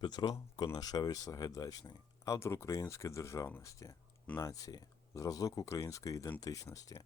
Петро Конашевич Сагайдачний, автор української державності, нації, зразок української ідентичності,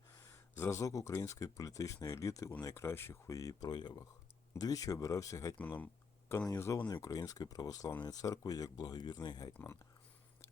зразок української політичної еліти у найкращих у її проявах. Двічі обирався гетьманом канонізованої Української православної церкви як благовірний гетьман,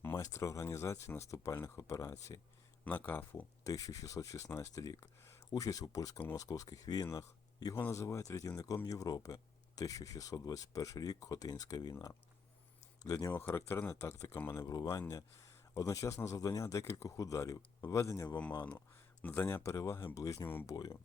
майстер організації наступальних операцій, на КАФу 1616 рік, участь у польсько-московських війнах. Його називають рятівником Європи 1621 рік Хотинська війна. Для нього характерна тактика маневрування, одночасне завдання декількох ударів, введення в оману, надання переваги ближньому бою.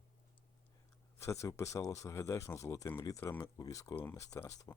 Все це вписало Сагайдачно золотими літерами у військове мистецтво.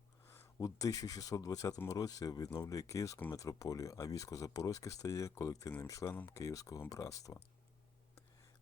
У 1620 році відновлює Київську митрополію, а військо Запорозьке стає колективним членом Київського братства.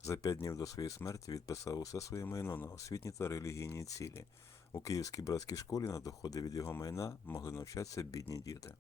За п'ять днів до своєї смерті відписав усе своє майно на освітні та релігійні цілі. У Київській братській школі на доходи від його майна могли навчатися бідні діти.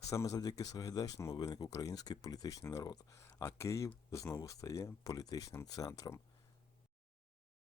Саме завдяки Сагайдачному виник український політичний народ, а Київ знову стає політичним центром.